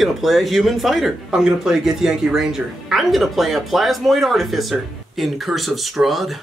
gonna play a human fighter. I'm gonna play a Githyanki Ranger. I'm gonna play a Plasmoid Artificer. In Curse of Strahd?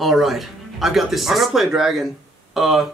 Alright, I've got this. I'm gonna play a dragon. Uh,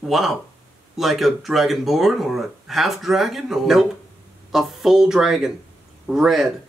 wow. Like a dragonborn or a half dragon or. Nope. A full dragon. Red.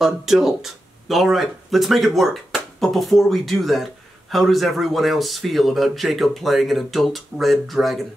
Adult. Alright, let's make it work. But before we do that, how does everyone else feel about Jacob playing an adult red dragon?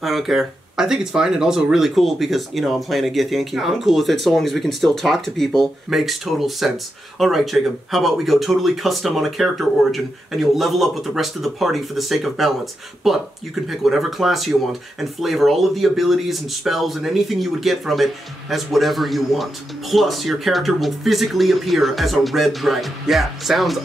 I don't care. I think it's fine and also really cool because, you know, I'm playing a Githyanki. I'm cool with it so long as we can still talk to people. Makes total sense. Alright, Jacob, how about we go totally custom on a character origin and you'll level up with the rest of the party for the sake of balance. But you can pick whatever class you want and flavor all of the abilities and spells and anything you would get from it as whatever you want. Plus, your character will physically appear as a red dragon. Yeah, sounds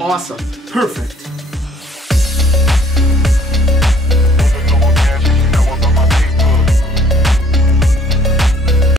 awesome. Perfect.